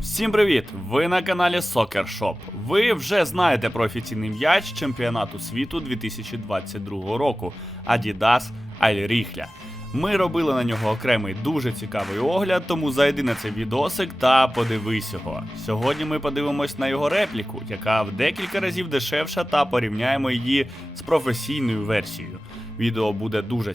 Всім привіт! Ви на каналі Soccer Shop. Ви вже знаєте про офіційний м'яч чемпіонату світу 2022 року Adidas Альріхля. Ми робили на нього окремий дуже цікавий огляд, тому зайди на цей відосик та подивись його. Сьогодні ми подивимось на його репліку, яка в декілька разів дешевша, та порівняємо її з професійною версією. Відео буде дуже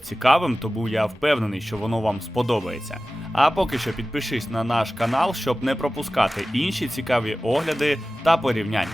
цікавим, тому я впевнений, що воно вам сподобається. А поки що підпишись на наш канал, щоб не пропускати інші цікаві огляди та порівняння.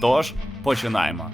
Тож, починаємо.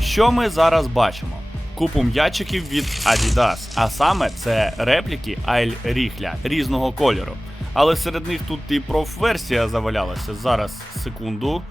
Що ми зараз бачимо? Купу м'ячиків від Adidas, а саме це репліки Айль Ріхля різного кольору. Але серед них тут і проф-версія завалялася. Зараз секунду.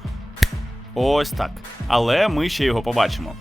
Ось так. Але ми ще його побачимо.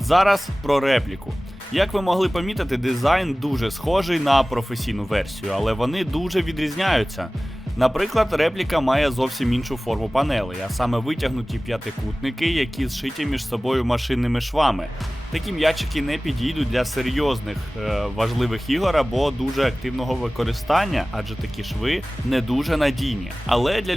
Зараз про репліку. Як ви могли помітити, дизайн дуже схожий на професійну версію, але вони дуже відрізняються. Наприклад, репліка має зовсім іншу форму панелей, а саме витягнуті п'ятикутники, які зшиті між собою машинними швами. Такі м'ячики не підійдуть для серйозних е, важливих ігор або дуже активного використання, адже такі шви не дуже надійні. Але для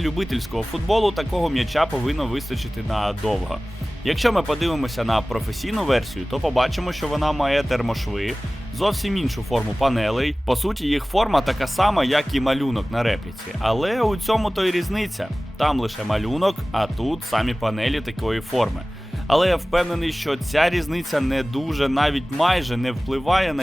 любительського футболу такого м'яча повинно вистачити надовго. Якщо ми подивимося на професійну версію, то побачимо, що вона має термошви, зовсім іншу форму панелей. По суті, їх форма така сама, як і малюнок на репліці. Але у цьому то й різниця. Там лише малюнок, а тут самі панелі такої форми. Але я впевнений, що ця різниця не дуже, навіть майже не впливає на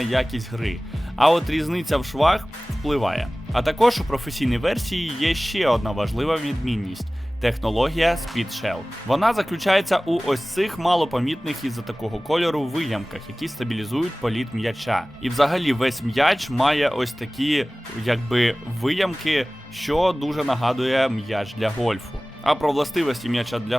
якість гри. А от різниця в швах впливає. А також у професійній версії є ще одна важлива відмінність. Технологія Speed Shell. Вона заключається у ось цих малопомітних із-за такого кольору виямках, які стабілізують політ м'яча. І взагалі весь м'яч має ось такі, якби виямки, що дуже нагадує м'яч для гольфу. А про властивості м'яча для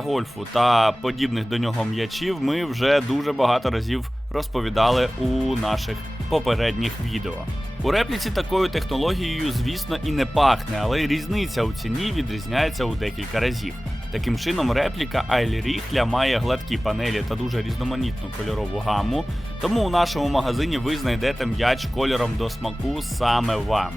гольфу та подібних до нього м'ячів ми вже дуже багато разів розповідали у наших попередніх відео. У репліці такою технологією, звісно, і не пахне, але й різниця у ціні відрізняється у декілька разів. Таким чином, репліка Айлі Ріхля має гладкі панелі та дуже різноманітну кольорову гаму, тому у нашому магазині ви знайдете м'яч кольором до смаку саме вам.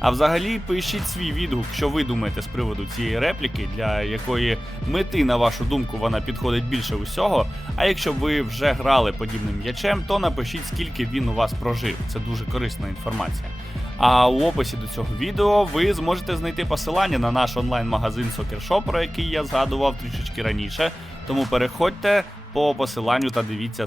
А взагалі пишіть свій відгук, що ви думаєте з приводу цієї репліки, для якої мети, на вашу думку, вона підходить більше усього. А якщо ви вже грали подібним м'ячем, то напишіть, скільки він у вас прожив. Це дуже корисна інформація. А у описі до цього відео ви зможете знайти посилання на наш онлайн-магазин Soccer Shop, про який я згадував трішечки раніше. Тому переходьте по посиланню та дивіться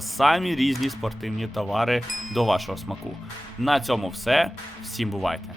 самі різні спортивні товари до вашого смаку. На цьому все. Всім бувайте!